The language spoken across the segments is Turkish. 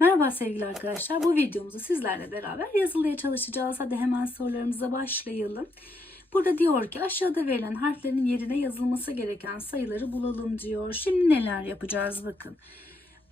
Merhaba sevgili arkadaşlar. Bu videomuzu sizlerle beraber yazılıya çalışacağız. Hadi hemen sorularımıza başlayalım. Burada diyor ki aşağıda verilen harflerin yerine yazılması gereken sayıları bulalım diyor. Şimdi neler yapacağız bakın.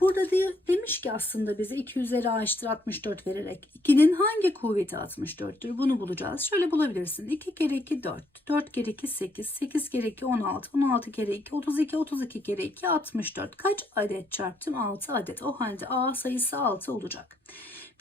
Burada diyor, demiş ki aslında bize 2 üzeri a eşittir 64 vererek 2'nin hangi kuvveti 64'tür bunu bulacağız. Şöyle bulabilirsin. 2 kere 2 4, 4 kere 2 8, 8 kere 2 16, 16 kere 2 32, 32 kere 2 64. Kaç adet çarptım? 6 adet. O halde a sayısı 6 olacak.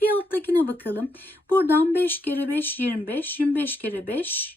Bir alttakine bakalım. Buradan 5 kere 5 25, 25 kere 5 ve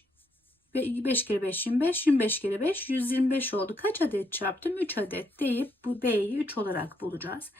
5 kere 5 25, 25 kere 5 125 oldu. Kaç adet çarptım? 3 adet deyip bu B'yi 3 olarak bulacağız.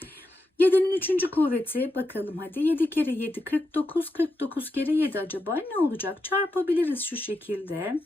7'nin 3. kuvveti bakalım hadi. 7 kere 7 49, 49 kere 7 acaba ne olacak? Çarpabiliriz şu şekilde.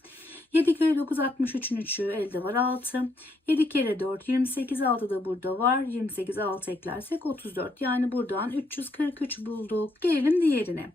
7 kere 9 63'ün 3'ü elde var 6. 7 kere 4 28 6 da burada var. 28 6 eklersek 34. Yani buradan 343 bulduk. Gelelim diğerine.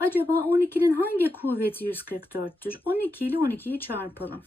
Acaba 12'nin hangi kuvveti 144'tür? 12 ile 12'yi çarpalım.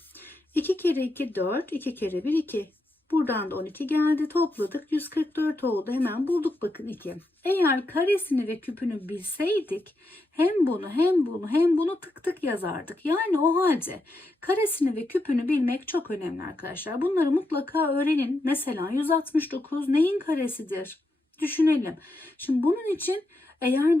2 kere 2 4, 2 kere 1 2. Buradan da 12 geldi. Topladık. 144 oldu. Hemen bulduk bakın 2. Eğer karesini ve küpünü bilseydik hem bunu hem bunu hem bunu tık tık yazardık. Yani o halde karesini ve küpünü bilmek çok önemli arkadaşlar. Bunları mutlaka öğrenin. Mesela 169 neyin karesidir? Düşünelim. Şimdi bunun için eğer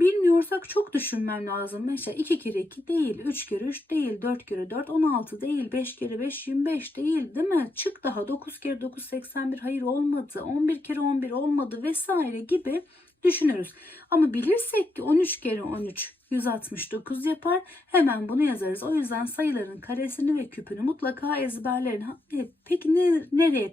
bilmiyorsak çok düşünmem lazım. Mesela 2 kere 2 değil, 3 kere 3 değil, 4 kere 4 16 değil, 5 kere 5 25 değil değil mi? Çık daha 9 kere 9 81 hayır olmadı, 11 kere 11 olmadı vesaire gibi düşünürüz. Ama bilirsek ki 13 kere 13 169 yapar. Hemen bunu yazarız. O yüzden sayıların karesini ve küpünü mutlaka ezberlerin. E, Peki ne, nereye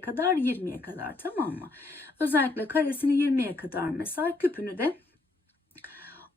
kadar? 20'ye kadar tamam mı? Özellikle karesini 20'ye kadar mesela küpünü de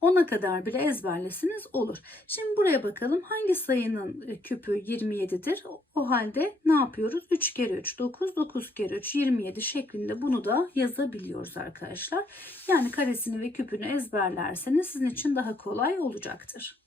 10'a kadar bile ezberlesiniz olur. Şimdi buraya bakalım hangi sayının e, küpü 27'dir? O halde ne yapıyoruz? 3 kere 3 9, 9 kere 3 27 şeklinde bunu da yazabiliyoruz arkadaşlar. Yani karesini ve küpünü ezberlerseniz sizin için daha kolay olacaktır.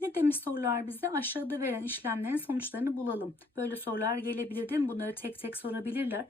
Ne demiş sorular bize? Aşağıda verilen işlemlerin sonuçlarını bulalım. Böyle sorular gelebilir değil mi? Bunları tek tek sorabilirler.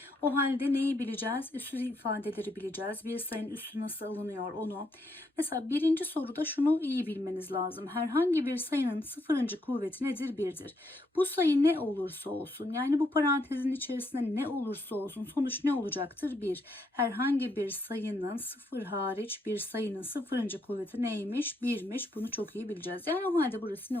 O halde neyi bileceğiz? Üssü ifadeleri bileceğiz. Bir sayının üssü nasıl alınıyor onu. Mesela birinci soruda şunu iyi bilmeniz lazım. Herhangi bir sayının sıfırıncı kuvveti nedir? Birdir. Bu sayı ne olursa olsun yani bu parantezin içerisinde ne olursa olsun sonuç ne olacaktır? Bir. Herhangi bir sayının sıfır hariç bir sayının sıfırıncı kuvveti neymiş? Birmiş. Bunu çok iyi bileceğiz. Yani o halde burası ne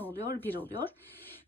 oluyor? Bir oluyor.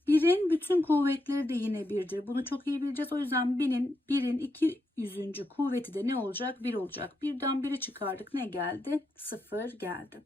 Birin bütün kuvvetleri de yine birdir. Bunu çok iyi bileceğiz. O yüzden binin, birin iki yüzüncü kuvveti de ne olacak? Bir olacak. Birden biri çıkardık. Ne geldi? Sıfır geldi.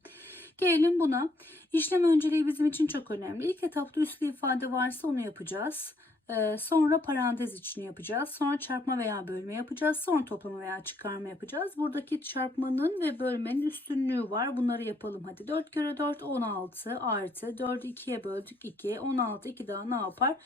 Gelelim buna. İşlem önceliği bizim için çok önemli. İlk etapta üslü ifade varsa onu yapacağız. Ee, sonra parantez içini yapacağız. Sonra çarpma veya bölme yapacağız. Sonra toplama veya çıkarma yapacağız. Buradaki çarpmanın ve bölmenin üstünlüğü var. Bunları yapalım. Hadi 4 kere 4 16 artı 4'ü 2'ye böldük 2. 16 2 daha ne yapar?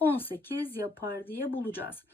18 yapar diye bulacağız.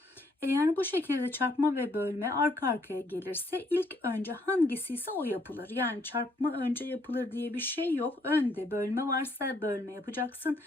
Eğer bu şekilde çarpma ve bölme arka arkaya gelirse ilk önce hangisi ise o yapılır. Yani çarpma önce yapılır diye bir şey yok. Önde bölme varsa bölme yapacaksın.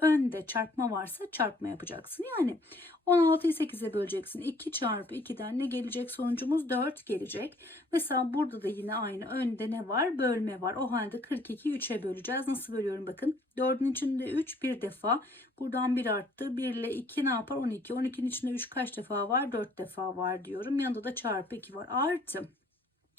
Önde çarpma varsa çarpma yapacaksın. Yani 16'yı 8'e böleceksin. 2 çarpı 2'den ne gelecek? Sonucumuz 4 gelecek. Mesela burada da yine aynı. Önde ne var? Bölme var. O halde 42'yi 3'e böleceğiz. Nasıl bölüyorum bakın. 4'ün içinde 3 bir defa. Buradan 1 arttı. 1 ile 2 ne yapar? 12. 12'nin içinde 3 kaç defa var? 4 defa var diyorum. Yanında da çarpı 2 var. Artı.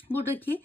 Buradaki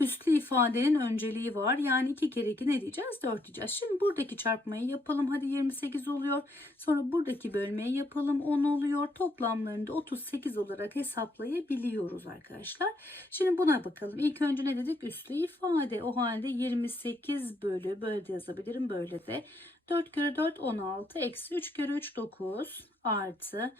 üslü ifadenin önceliği var. Yani 2 kere 2 ne diyeceğiz? 4 diyeceğiz. Şimdi buradaki çarpmayı yapalım. Hadi 28 oluyor. Sonra buradaki bölmeyi yapalım. 10 oluyor. Toplamlarını da 38 olarak hesaplayabiliyoruz arkadaşlar. Şimdi buna bakalım. İlk önce ne dedik? Üslü ifade. O halde 28 bölü böyle de yazabilirim. Böyle de 4 kere 4 16 eksi 3 kere 3 9 artı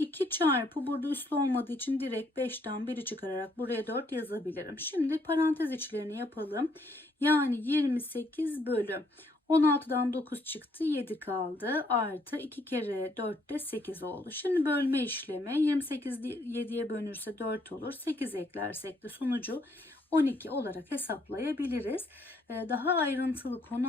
2 çarpı burada üslü olmadığı için direkt 5'ten 1'i çıkararak buraya 4 yazabilirim. Şimdi parantez içlerini yapalım. Yani 28 bölü 16'dan 9 çıktı 7 kaldı artı 2 kere 4 de 8 oldu. Şimdi bölme işlemi 28 7'ye bölünürse 4 olur. 8 eklersek de sonucu 12 olarak hesaplayabiliriz. Daha ayrıntılı konu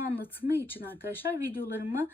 anlatımı için arkadaşlar videolarımı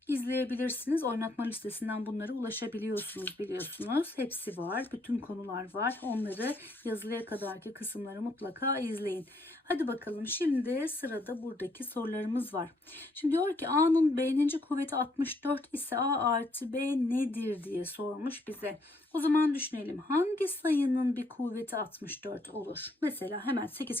izleyebilirsiniz. Oynatma listesinden bunlara ulaşabiliyorsunuz biliyorsunuz. Hepsi var. Bütün konular var. Onları yazılıya kadarki kısımları mutlaka izleyin. Hadi bakalım şimdi sırada buradaki sorularımız var. Şimdi diyor ki A'nın B'ninci kuvveti 64 ise A artı B nedir diye sormuş bize. O zaman düşünelim hangi sayının bir kuvveti 64 olur? Mesela hemen 8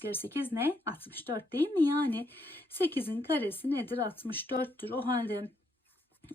kere 8 ne? 64 değil mi? Yani 8'in karesi nedir? 64'tür. O halde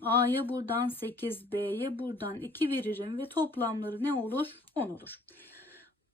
A'ya buradan 8, B'ye buradan 2 veririm ve toplamları ne olur? 10 olur.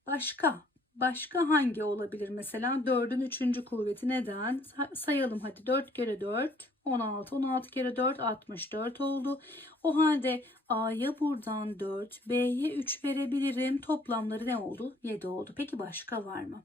Başka Başka hangi olabilir mesela? 4'ün 3. kuvveti neden? Sayalım hadi 4 kere 4 16. 16 kere 4 64 oldu. O halde A'ya buradan 4, B'ye 3 verebilirim. Toplamları ne oldu? 7 oldu. Peki başka var mı?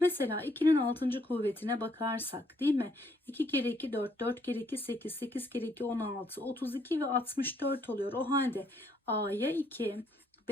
Mesela 2'nin 6. kuvvetine bakarsak değil mi? 2 kere 2 4, 4 kere 2 8, 8 kere 2 16, 32 ve 64 oluyor. O halde A'ya 2,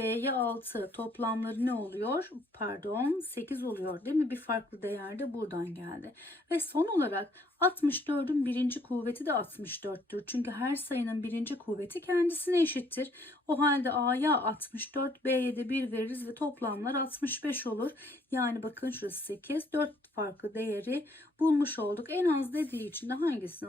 B'ye 6 toplamları ne oluyor? Pardon 8 oluyor değil mi? Bir farklı değer de buradan geldi. Ve son olarak 64'ün birinci kuvveti de 64'tür. Çünkü her sayının birinci kuvveti kendisine eşittir. O halde A'ya 64, B'ye de 1 veririz ve toplamlar 65 olur. Yani bakın şurası 8, 4 farklı değeri bulmuş olduk. En az dediği için de hangisini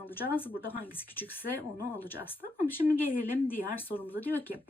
alacağız? Burada hangisi küçükse onu alacağız. Tamam Şimdi gelelim diğer sorumuza. Diyor ki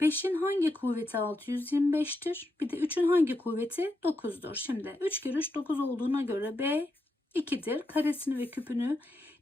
5'in hangi kuvveti 625'tir? Bir de 3'ün hangi kuvveti 9'dur? Şimdi 3 kere 3 9 olduğuna göre B 2'dir. Karesini ve küpünü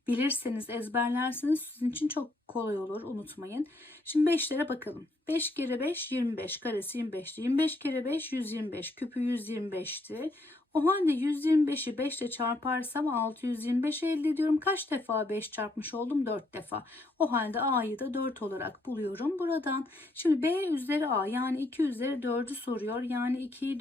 bilirseniz ezberlerseniz sizin için çok kolay olur unutmayın. Şimdi 5'lere bakalım. 5 kere 5 25 karesi 25'ti. 25 kere 5 125 küpü 125'ti. O halde 125'i 5 ile çarparsam 625 elde ediyorum. Kaç defa 5 çarpmış oldum? 4 defa. O halde A'yı da 4 olarak buluyorum buradan. Şimdi B üzeri A yani 2 üzeri 4'ü soruyor. Yani 2'yi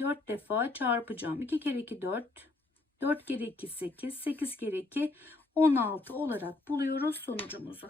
4 defa çarpacağım. 2 kere 2 4. 4 kere 2 8. 8 kere 2 16 olarak buluyoruz sonucumuzu.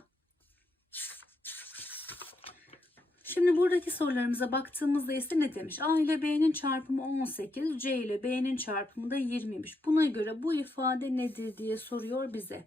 Şimdi buradaki sorularımıza baktığımızda ise ne demiş? A ile B'nin çarpımı 18, C ile B'nin çarpımı da 20'miş. Buna göre bu ifade nedir diye soruyor bize.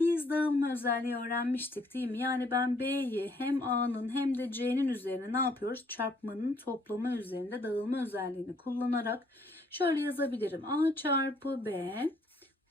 Biz dağılma özelliği öğrenmiştik değil mi? Yani ben B'yi hem A'nın hem de C'nin üzerine ne yapıyoruz? Çarpmanın toplamı üzerinde dağılma özelliğini kullanarak şöyle yazabilirim. A çarpı B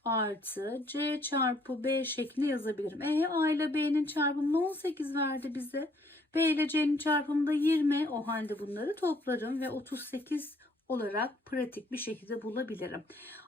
artı C çarpı B şeklinde yazabilirim. E A ile B'nin çarpımı 18 verdi bize. B ile C'nin çarpımı da 20. O halde bunları toplarım ve 38 olarak pratik bir şekilde bulabilirim.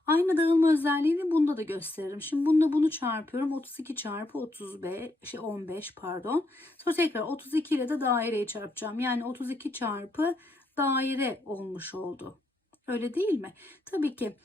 Aynı dağılma özelliğini bunda da gösteririm. Şimdi bunda bunu çarpıyorum. 32 çarpı 35, şey 15 pardon. Sonra tekrar 32 ile de daireyi çarpacağım. Yani 32 çarpı daire olmuş oldu. Öyle değil mi? Tabii ki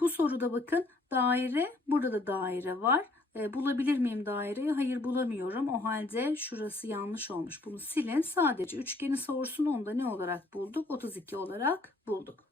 bu soruda bakın daire burada da daire var. E, bulabilir miyim daireyi? Hayır bulamıyorum. O halde şurası yanlış olmuş. Bunu silin. Sadece üçgeni sorsun. Onu da ne olarak bulduk? 32 olarak bulduk.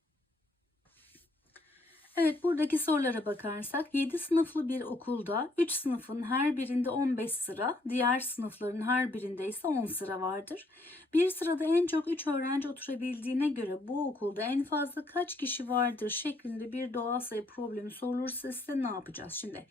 Evet buradaki sorulara bakarsak 7 sınıflı bir okulda 3 sınıfın her birinde 15 sıra, diğer sınıfların her birinde ise 10 sıra vardır. Bir sırada en çok 3 öğrenci oturabildiğine göre bu okulda en fazla kaç kişi vardır şeklinde bir doğal sayı problemi sorulursa size ne yapacağız? Şimdi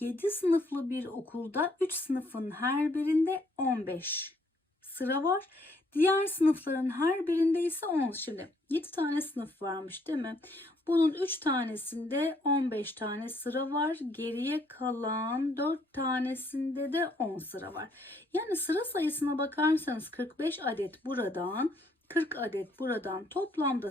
7 sınıflı bir okulda 3 sınıfın her birinde 15 sıra var. Diğer sınıfların her birinde ise 10. Şimdi 7 tane sınıf varmış değil mi? Bunun 3 tanesinde 15 tane sıra var. Geriye kalan 4 tanesinde de 10 sıra var. Yani sıra sayısına bakarsanız 45 adet buradan 40 adet buradan toplamda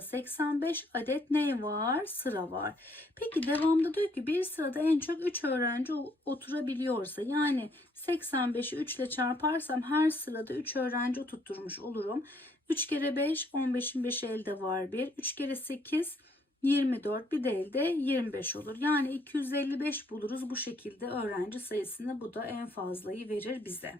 85 adet ne var? Sıra var. Peki devamda diyor ki bir sırada en çok 3 öğrenci oturabiliyorsa yani 85'i 3 ile çarparsam her sırada 3 öğrenci oturtturmuş olurum. 3 kere 5 15'in 5 elde var 1. 3 kere 8 24 bir de elde 25 olur. Yani 255 buluruz bu şekilde öğrenci sayısını bu da en fazlayı verir bize.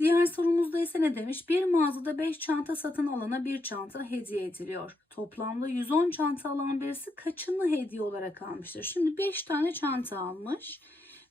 Diğer sorumuzda ise ne demiş? Bir mağazada 5 çanta satın alana bir çanta hediye ediliyor. Toplamda 110 çanta alan birisi kaçını hediye olarak almıştır? Şimdi 5 tane çanta almış.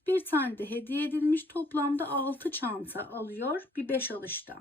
Bir tane de hediye edilmiş. Toplamda 6 çanta alıyor bir 5 alışta.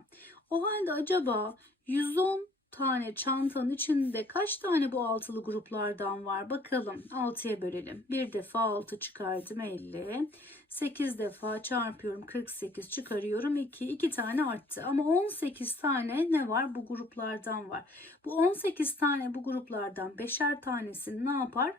O halde acaba 110 tane çantanın içinde kaç tane bu altılı gruplardan var? Bakalım 6'ya bölelim. Bir defa 6 çıkardım 50. 8 defa çarpıyorum 48 çıkarıyorum 2. 2 tane arttı ama 18 tane ne var? Bu gruplardan var. Bu 18 tane bu gruplardan 5'er tanesini ne yapar?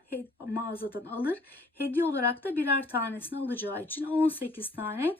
Mağazadan alır. Hediye olarak da birer tanesini alacağı için 18 tane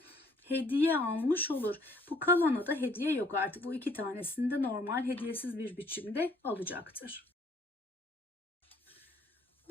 hediye almış olur. Bu kalana da hediye yok artık. Bu iki tanesini de normal hediyesiz bir biçimde alacaktır.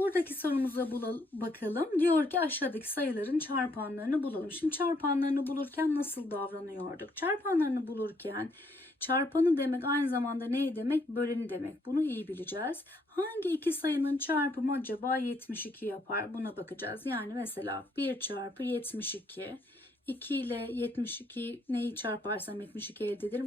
Buradaki sorumuza bakalım. Diyor ki aşağıdaki sayıların çarpanlarını bulalım. Şimdi çarpanlarını bulurken nasıl davranıyorduk? Çarpanlarını bulurken çarpanı demek aynı zamanda ne demek? Böleni demek. Bunu iyi bileceğiz. Hangi iki sayının çarpımı acaba 72 yapar? Buna bakacağız. Yani mesela 1 çarpı 72 2 ile 72 neyi çarparsam 72 elde ederim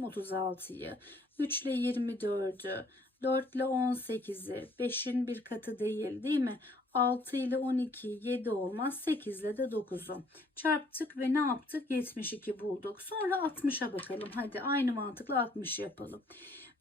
36'yı. 3 ile 24'ü, 4 ile 18'i, 5'in bir katı değil değil mi? 6 ile 12 7 olmaz 8 ile de 9'u çarptık ve ne yaptık? 72 bulduk. Sonra 60'a bakalım. Hadi aynı mantıkla 60 yapalım.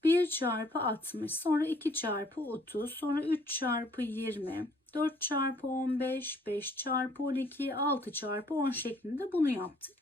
1 çarpı 60 sonra 2 çarpı 30 sonra 3 çarpı 20 4 çarpı 15 5 çarpı 12 6 çarpı 10 şeklinde bunu yaptık.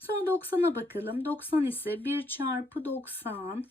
Sonra 90'a bakalım. 90 ise 1 çarpı 90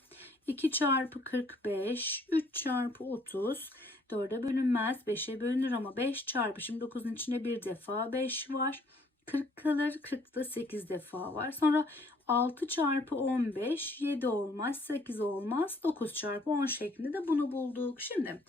2 çarpı 45 3 çarpı 30 4'e bölünmez 5'e bölünür ama 5 çarpı şimdi 9'un içinde bir defa 5 var. 40 kalır 40'da 8 defa var. Sonra 6 çarpı 15 7 olmaz 8 olmaz 9 çarpı 10 şeklinde de bunu bulduk şimdi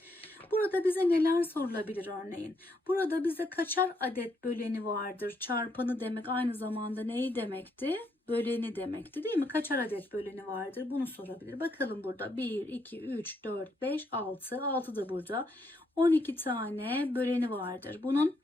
burada bize neler sorulabilir örneğin burada bize kaçar adet böleni vardır çarpanı demek aynı zamanda neyi demekti böleni demekti değil mi? Kaçar adet böleni vardır? Bunu sorabilir. Bakalım burada 1, 2, 3, 4, 5, 6. 6 da burada. 12 tane böleni vardır. Bunun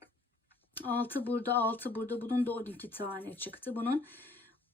6 burada, 6 burada. Bunun da 12 tane çıktı. Bunun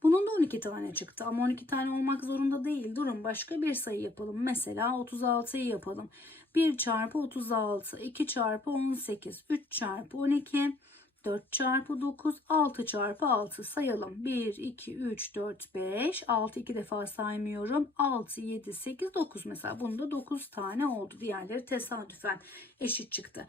bunun da 12 tane çıktı ama 12 tane olmak zorunda değil. Durun başka bir sayı yapalım. Mesela 36'yı yapalım. 1 çarpı 36, 2 çarpı 18, 3 çarpı 12, 4 çarpı 9, 6 çarpı 6 sayalım. 1, 2, 3, 4, 5, 6 iki defa saymıyorum. 6, 7, 8, 9 mesela. Bunda 9 tane oldu. Diğerleri tesadüfen eşit çıktı.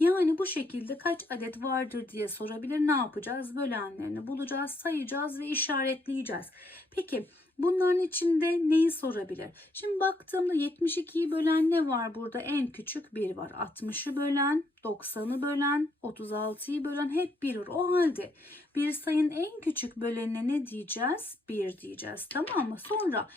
Yani bu şekilde kaç adet vardır diye sorabilir. Ne yapacağız? Bölenlerini bulacağız, sayacağız ve işaretleyeceğiz. Peki Bunların içinde neyi sorabilir? Şimdi baktığımda 72'yi bölen ne var burada? En küçük 1 var. 60'ı bölen, 90'ı bölen, 36'yı bölen hep 1 var. O halde bir sayının en küçük bölenine ne diyeceğiz? 1 diyeceğiz. Tamam mı? Sonra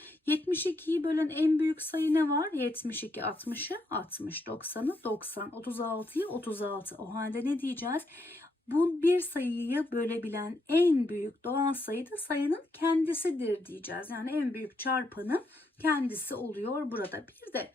72'yi bölen en büyük sayı ne var? 72, 60'ı 60, 90'ı 90, 36'yı 36. O halde ne diyeceğiz? Bu bir sayıyı bölebilen en büyük doğal sayı da sayının kendisidir diyeceğiz. Yani en büyük çarpanı kendisi oluyor burada. Bir de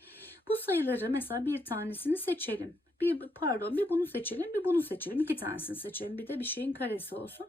bu sayıları mesela bir tanesini seçelim. Bir pardon bir bunu seçelim bir bunu seçelim. iki tanesini seçelim bir de bir şeyin karesi olsun.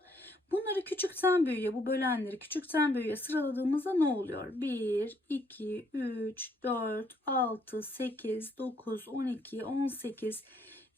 Bunları küçükten büyüğe bu bölenleri küçükten büyüğe sıraladığımızda ne oluyor? 1, 2, 3, 4, 6, 8, 9, 12, 18,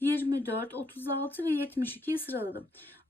24, 36 ve 72'yi sıraladım.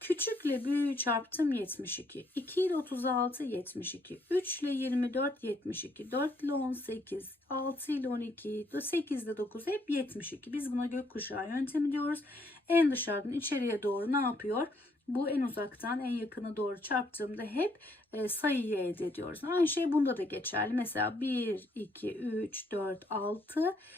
Küçükle büyüğü çarptım 72. 2 ile 36 72. 3 ile 24 72. 4 ile 18. 6 ile 12. 8 ile 9 hep 72. Biz buna gökkuşağı yöntemi diyoruz. En dışarıdan içeriye doğru ne yapıyor? Bu en uzaktan en yakına doğru çarptığımda hep e, sayıyı elde ediyoruz. Aynı şey bunda da geçerli. Mesela 1, 2, 3, 4, 6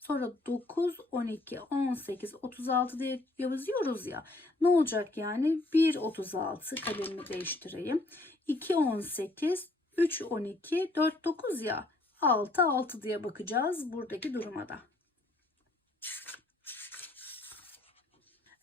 sonra 9, 12, 18, 36 diye yazıyoruz ya. Ne olacak yani? 1, 36 kalemimi değiştireyim. 2, 18, 3, 12, 4, 9 ya. 6, 6 diye bakacağız buradaki duruma da.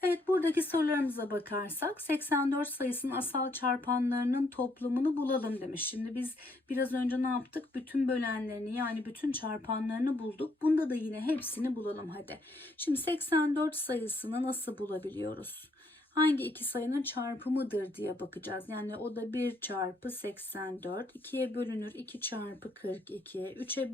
Evet buradaki sorularımıza bakarsak 84 sayısının asal çarpanlarının toplamını bulalım demiş. Şimdi biz biraz önce ne yaptık? Bütün bölenlerini yani bütün çarpanlarını bulduk. Bunda da yine hepsini bulalım hadi. Şimdi 84 sayısını nasıl bulabiliyoruz? Hangi iki sayının çarpımıdır diye bakacağız. Yani o da 1 çarpı 84. 2'ye bölünür 2 çarpı 42. 3'e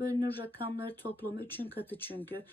bölünür rakamları toplamı 3'ün katı çünkü.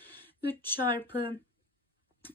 3 çarpı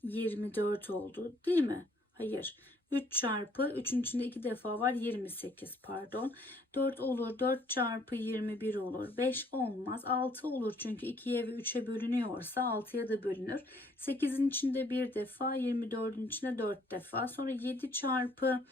24 oldu değil mi? Hayır. 3 çarpı 3'ün içinde 2 defa var 28 pardon. 4 olur 4 çarpı 21 olur. 5 olmaz 6 olur çünkü 2'ye ve 3'e bölünüyorsa 6'ya da bölünür. 8'in içinde 1 defa 24'ün içinde 4 defa. Sonra 7 çarpı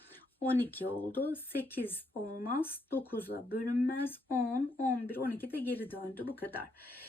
12 oldu. 8 olmaz. 9'a bölünmez. 10, 11, 12 de geri döndü. Bu kadar.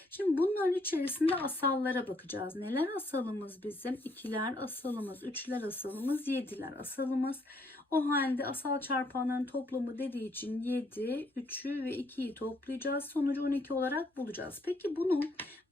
Şimdi bunların içerisinde asallara bakacağız. Neler asalımız bizim? İkiler asalımız, üçler asalımız, yediler asalımız. O halde asal çarpanların toplamı dediği için 7, 3'ü ve 2'yi toplayacağız. Sonucu 12 olarak bulacağız. Peki bunu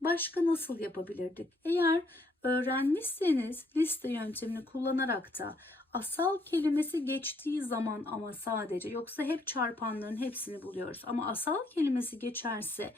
başka nasıl yapabilirdik? Eğer öğrenmişseniz liste yöntemini kullanarak da asal kelimesi geçtiği zaman ama sadece yoksa hep çarpanların hepsini buluyoruz. Ama asal kelimesi geçerse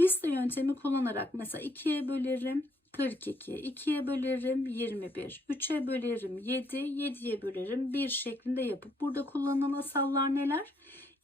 liste yöntemi kullanarak mesela 2'ye bölerim 42, 2'ye bölerim 21, 3'e bölerim 7, 7'ye bölerim 1 şeklinde yapıp burada kullanılan asallar neler?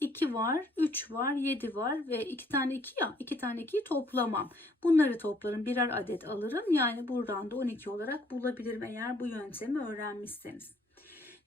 2 var, 3 var, 7 var ve 2 tane 2 ya 2 tane 2'yi toplamam. Bunları toplarım birer adet alırım. Yani buradan da 12 olarak bulabilirim eğer bu yöntemi öğrenmişseniz.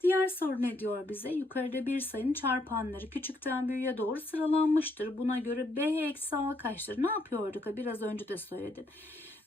Diğer soru ne diyor bize? Yukarıda bir sayının çarpanları küçükten büyüğe doğru sıralanmıştır. Buna göre B eksi A kaçtır? Ne yapıyorduk? Biraz önce de söyledim.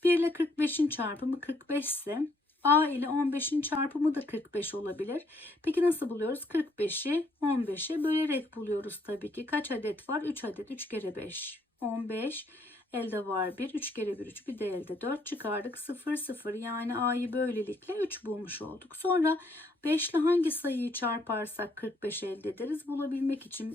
1 ile 45'in çarpımı 45 ise A ile 15'in çarpımı da 45 olabilir. Peki nasıl buluyoruz? 45'i 15'e bölerek buluyoruz tabii ki. Kaç adet var? 3 adet. 3 kere 5. 15. Elde var 1. 3 kere 1 3. Bir de elde 4 çıkardık. 0 0 yani A'yı böylelikle 3 bulmuş olduk. Sonra 5 ile hangi sayıyı çarparsak 45 elde ederiz? Bulabilmek için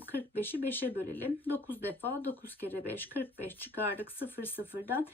45'i 5'e bölelim. 9 defa 9 kere 5 45 çıkardık 0 0'dan.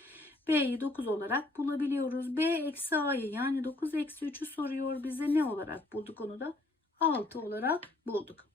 B'yi 9 olarak bulabiliyoruz. B eksi A'yı yani 9 eksi 3'ü soruyor bize ne olarak bulduk onu da? 6 olarak bulduk.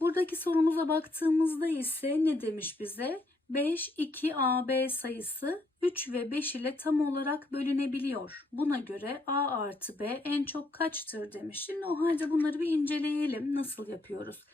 Buradaki sorumuza baktığımızda ise ne demiş bize? 5, 2 AB sayısı 3 ve 5 ile tam olarak bölünebiliyor. Buna göre A artı B en çok kaçtır demiş. Şimdi o halde bunları bir inceleyelim. Nasıl yapıyoruz?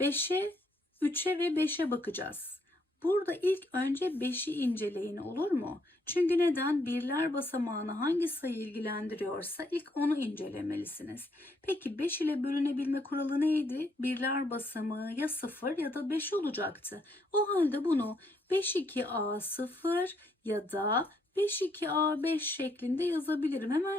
5'e, 3'e ve 5'e bakacağız. Burada ilk önce 5'i inceleyin olur mu? Çünkü neden? Birler basamağını hangi sayı ilgilendiriyorsa ilk onu incelemelisiniz. Peki 5 ile bölünebilme kuralı neydi? Birler basamağı ya 0 ya da 5 olacaktı. O halde bunu 5-2A 0 ya da 5-2A5 şeklinde yazabilirim. Hemen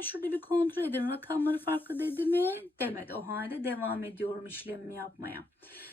şurada bir kontrol edin. Rakamları farklı dedi mi? Demedi. O halde devam ediyorum işlemimi yapmaya.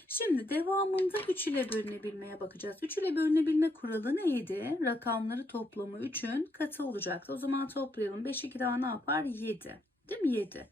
Şimdi devamında 3 ile bölünebilmeye bakacağız. 3 ile bölünebilme kuralı neydi? Rakamları toplamı 3'ün katı olacaktı. O zaman toplayalım. 5 2 daha ne yapar? 7. Değil mi? 7.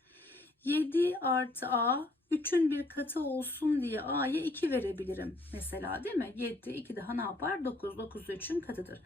7 artı A 3'ün bir katı olsun diye A'ya 2 verebilirim. Mesela değil mi? 7 2 daha ne yapar? 9. 9 3'ün katıdır.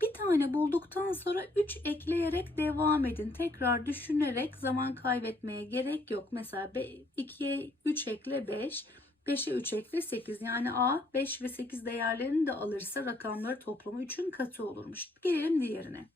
Bir tane bulduktan sonra 3 ekleyerek devam edin. Tekrar düşünerek zaman kaybetmeye gerek yok. Mesela 2'ye 3 ekle 5. 5'e 3 ekle 8 yani A 5 ve 8 değerlerini de alırsa rakamları toplamı 3'ün katı olurmuş. Gelelim diğerine.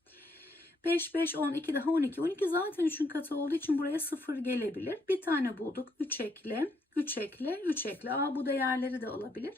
5, 5, 10, 2 daha 12. 12 zaten 3'ün katı olduğu için buraya 0 gelebilir. Bir tane bulduk. 3 ekle, 3 ekle, 3 ekle. A bu değerleri de alabilir.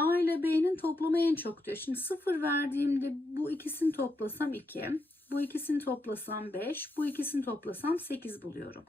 A ile B'nin toplamı en çok diyor. Şimdi 0 verdiğimde bu ikisini toplasam 2. Bu ikisini toplasam 5. Bu ikisini toplasam 8 buluyorum.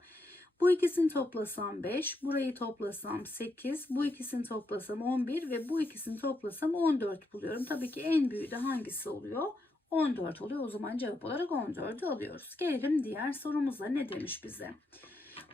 Bu ikisini toplasam 5, burayı toplasam 8, bu ikisini toplasam 11 ve bu ikisini toplasam 14 buluyorum. Tabii ki en büyüğü de hangisi oluyor? 14 oluyor. O zaman cevap olarak 14'ü alıyoruz. Gelelim diğer sorumuza ne demiş bize?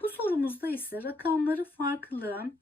Bu sorumuzda ise rakamları farklı.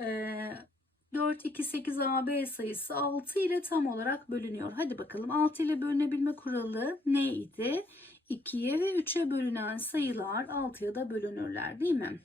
Ee, 4, 2, 8 AB sayısı 6 ile tam olarak bölünüyor. Hadi bakalım 6 ile bölünebilme kuralı neydi? 2'ye ve 3'e bölünen sayılar 6'ya da bölünürler değil mi?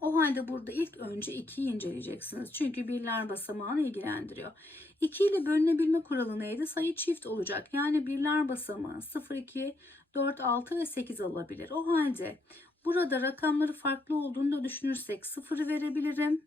O halde burada ilk önce 2'yi inceleyeceksiniz. Çünkü birler basamağını ilgilendiriyor. 2 ile bölünebilme kuralı neydi? Sayı çift olacak. Yani birler basamağı 0, 2, 4, 6 ve 8 alabilir. O halde burada rakamları farklı olduğunu da düşünürsek 0'ı verebilirim.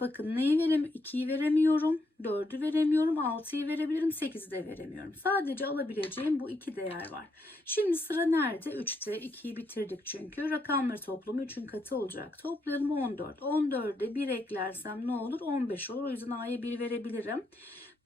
Bakın neyi veremiyorum? 2'yi veremiyorum. 4'ü veremiyorum. 6'yı verebilirim. 8'i de veremiyorum. Sadece alabileceğim bu iki değer var. Şimdi sıra nerede? 3'te. 2'yi bitirdik çünkü. Rakamları toplamı 3'ün katı olacak. Toplayalım 14. 14'e 1 eklersem ne olur? 15 olur. O yüzden A'ya 1 verebilirim.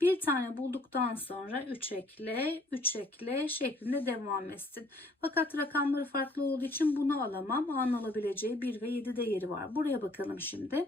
Bir tane bulduktan sonra 3 ekle, 3 ekle şeklinde devam etsin. Fakat rakamları farklı olduğu için bunu alamam. A'nın alabileceği 1 ve 7 değeri var. Buraya bakalım şimdi.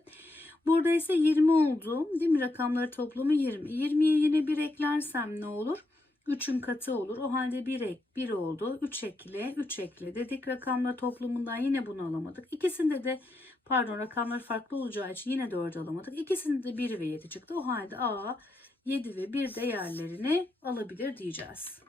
Burada ise 20 oldu. Değil mi? Rakamları toplamı 20. 20'ye yine 1 eklersem ne olur? 3'ün katı olur. O halde 1 ek 1 oldu. 3 ekle, 3 ekle dedik. Rakamlar toplumundan yine bunu alamadık. İkisinde de pardon rakamlar farklı olacağı için yine 4 alamadık. İkisinde de 1 ve 7 çıktı. O halde A 7 ve 1 değerlerini alabilir diyeceğiz.